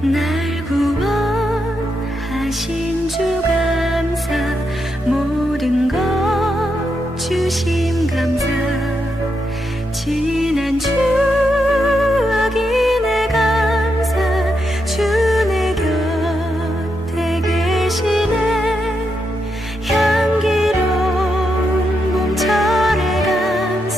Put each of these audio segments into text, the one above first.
那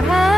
out how